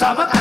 summertime.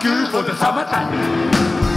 good for the summertime.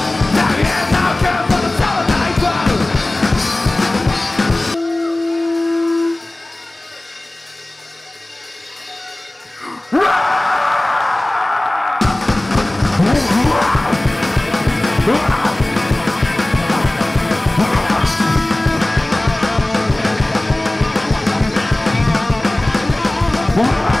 ¿no?